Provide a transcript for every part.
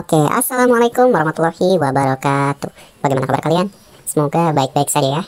Oke, Assalamualaikum warahmatullahi wabarakatuh Bagaimana kabar kalian? Semoga baik-baik saja ya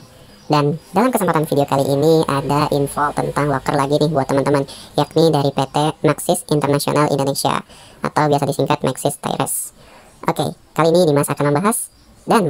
Dan dalam kesempatan video kali ini ada info tentang locker lagi nih buat teman-teman Yakni dari PT Maxis International Indonesia Atau biasa disingkat Maxis Tires Oke, kali ini Dimas akan membahas dan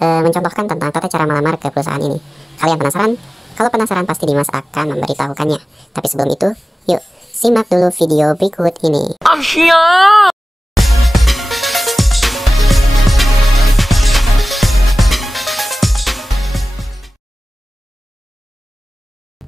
e, mencontohkan tentang tata cara melamar ke perusahaan ini Kalian penasaran? Kalau penasaran pasti Dimas akan memberitahukannya Tapi sebelum itu, yuk simak dulu video berikut ini Asyik!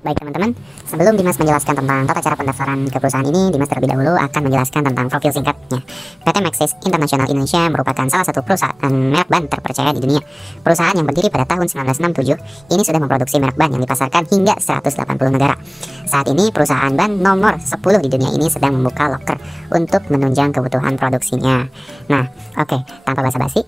Baik teman-teman, sebelum Dimas menjelaskan tentang tata cara pendaftaran ke perusahaan ini, Dimas terlebih dahulu akan menjelaskan tentang profil singkatnya. PT Maxis International Indonesia merupakan salah satu perusahaan merek ban terpercaya di dunia. Perusahaan yang berdiri pada tahun 1967, ini sudah memproduksi merek ban yang dipasarkan hingga 180 negara. Saat ini perusahaan ban nomor 10 di dunia ini sedang membuka locker untuk menunjang kebutuhan produksinya. Nah, oke, okay, tanpa basa-basi,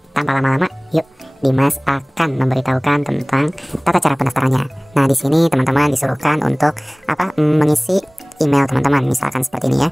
tanpa lama-lama, yuk Dimas akan memberitahukan tentang tata cara pendaftarannya. Nah, di sini teman-teman disuruhkan untuk apa? Mengisi email teman-teman, misalkan seperti ini ya.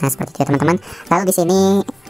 Nah, seperti itu teman-teman. Lalu di sini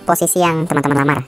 posisi yang teman-teman lamar.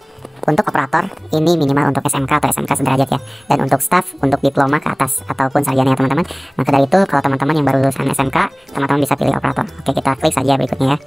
Untuk operator ini minimal untuk SMK atau SMK sederajat ya. Dan untuk staff untuk diploma ke atas ataupun sarjana ya teman-teman. Maka dari itu kalau teman-teman yang baru lulusan SMK, teman-teman bisa pilih operator. Oke, kita klik saja berikutnya ya.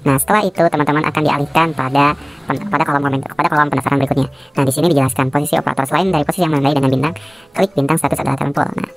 Nah, setelah itu teman-teman akan dialihkan pada pada kolom pada kolom pendaftaran berikutnya. Nah, di sini dijelaskan posisi operator selain dari posisi yang menandai dengan bintang, klik bintang status adalah talent pool. Nah,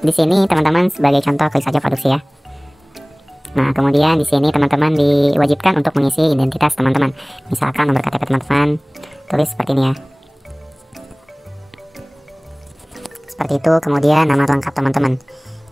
di sini teman-teman sebagai contoh klik saja produksi ya. Nah, kemudian di sini teman-teman diwajibkan untuk mengisi identitas teman-teman. Misalkan nomor KTP teman-teman, tulis seperti ini ya. Seperti itu, kemudian nama lengkap teman-teman.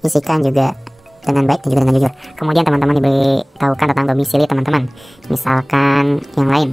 Isikan juga dengan baik dan juga dengan jujur. Kemudian teman-teman diberitahukan tentang domisili teman-teman. Misalkan yang lain.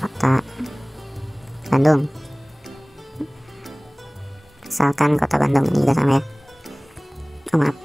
Kota Bandung. Misalkan kota Bandung ini juga sama ya. Oh maaf.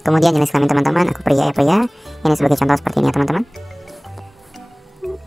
Kemudian jenis kelamin teman-teman, aku pria ya pria. Ini sebagai contoh seperti ini ya teman-teman.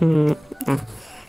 Hmm, nah,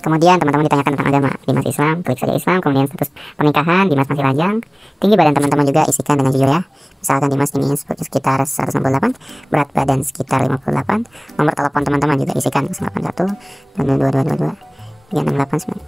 Kemudian teman-teman ditanyakan tentang agama, Dimas Islam, klik saja Islam, kemudian status pernikahan, Dimas masih lajang, tinggi badan teman-teman juga isikan dengan jujur ya. Misalkan Dimas ini sekitar 168, berat badan sekitar 58, nomor telepon teman-teman juga isikan 181, 2222, 368, 8,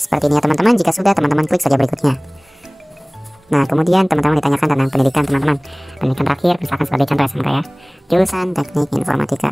Seperti ini ya teman-teman, jika sudah teman-teman klik saja berikutnya. Nah, kemudian teman-teman ditanyakan tentang pendidikan teman-teman. Pendidikan terakhir, misalkan sebagai contoh SMK ya. Jurusan Teknik Informatika.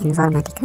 Informatika.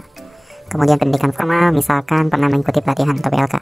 Kemudian pendidikan formal, misalkan pernah mengikuti pelatihan atau PLK.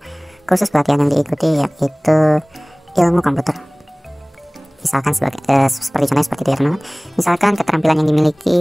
Khusus pelatihan yang diikuti yaitu ilmu komputer. Misalkan sebagai eh, seperti contohnya seperti itu ya teman-teman. Misalkan keterampilan yang dimiliki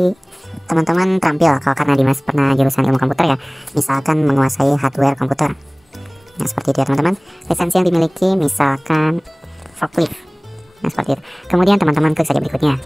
teman-teman terampil kalau karena Dimas pernah jurusan ilmu komputer ya. Misalkan menguasai hardware komputer Nah, seperti itu ya teman-teman. Lisensi yang dimiliki misalkan forklift. Nah, seperti itu. Kemudian teman-teman klik saja berikutnya.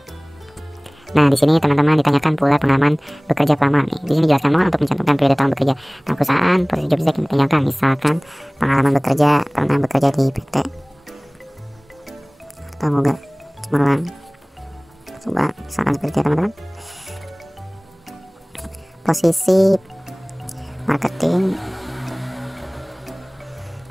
Nah, di sini teman-teman ditanyakan pula pengalaman bekerja pelaman nih. Di sini jelaskan mohon untuk mencantumkan periode tahun bekerja. Nah, perusahaan, posisi job yang ditanyakan misalkan pengalaman bekerja, pernah bekerja di PT atau moga Cemerlang. Coba misalkan seperti itu ya teman-teman. Posisi marketing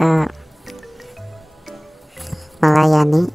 uh, melayani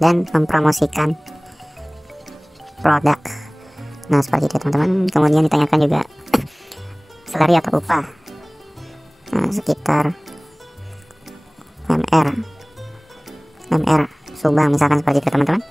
dan mempromosikan produk. Nah seperti itu teman-teman. Kemudian ditanyakan juga salary atau upah nah, sekitar MR MR Subang misalkan seperti itu teman-teman.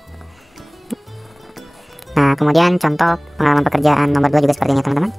Nah kemudian contoh pengalaman pekerjaan nomor 2 juga seperti ini teman-teman.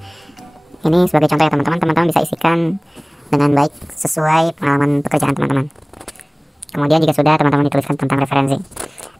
Ini sebagai contoh ya teman-teman. Teman-teman bisa isikan dengan baik sesuai pengalaman pekerjaan teman-teman. Kemudian jika sudah teman-teman dituliskan tentang referensi.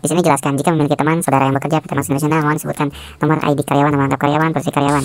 Di sini jelaskan jika memiliki teman saudara yang bekerja PT Indonesia, mohon sebutkan nomor ID karyawan, nomor lengkap karyawan, posisi karyawan.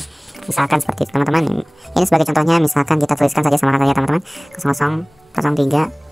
Misalkan seperti itu teman-teman. Ini sebagai contohnya, misalkan kita tuliskan saja sama katanya teman-teman 0003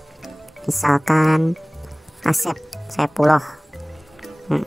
misalkan Asep Sepuloh. Hmm.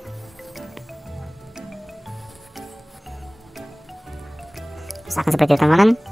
Misalkan seperti itu teman-teman.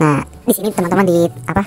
Nah, di sini teman-teman di apa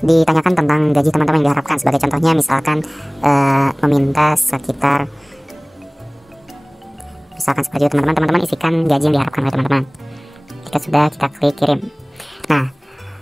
ditanyakan tentang gaji teman-teman yang diharapkan. Sebagai contohnya misalkan uh, meminta sekitar misalkan seperti itu teman-teman, teman-teman isikan gaji yang diharapkan oleh teman-teman. Jika sudah kita klik kirim. Nah,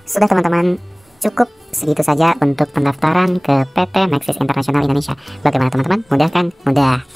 sudah teman-teman Cukup segitu saja untuk pendaftaran ke PT Maxis Internasional Indonesia. Bagaimana teman-teman? Mudah kan? Mudah.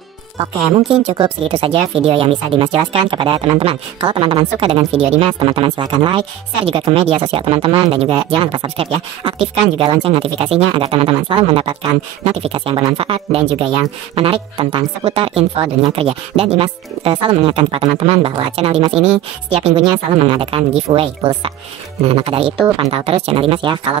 Oke, mungkin cukup segitu saja video yang bisa Dimas jelaskan kepada teman-teman. Kalau teman-teman suka dengan video Dimas, teman-teman silahkan like, share juga ke media sosial teman-teman, dan juga jangan lupa subscribe ya. Aktifkan juga lonceng notifikasinya agar teman-teman selalu mendapatkan notifikasi yang bermanfaat dan juga yang menarik tentang seputar info dunia kerja. Dan Dimas uh, selalu mengingatkan kepada teman-teman bahwa channel Dimas ini setiap minggunya selalu mengadakan giveaway pulsa. Nah, maka dari itu pantau terus channel Dimas ya kalau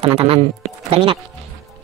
teman-teman berminat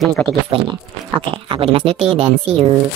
mengikuti giveaway-nya. Oke, aku Dimas Duti dan see you.